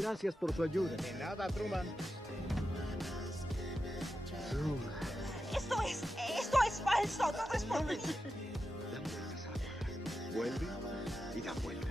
Gracias por su ayuda. De nada, Truman. Truman. Esto es, esto es falso, todo es por mí. Vuelve y da vuelta.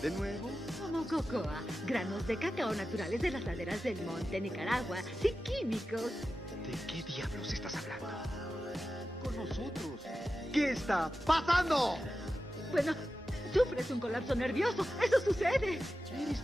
De nuevo. Como cocoa, granos de cacao naturales de las laderas del monte Nicaragua, sin químicos. ¿De qué diablos estás hablando? Con nosotros. ¿Qué está pasando? Bueno, sufres un colapso nervioso. Eso sucede.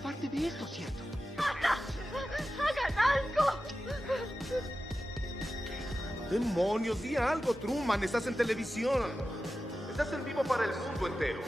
Parte de esto, ¿cierto? ¡Hagan algo! ¡Demonios! Di algo, Truman. Estás en televisión. Estás en vivo para el mundo entero.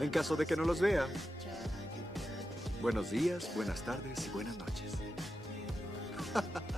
En caso de que no los vea. Buenos días, buenas tardes y buenas noches.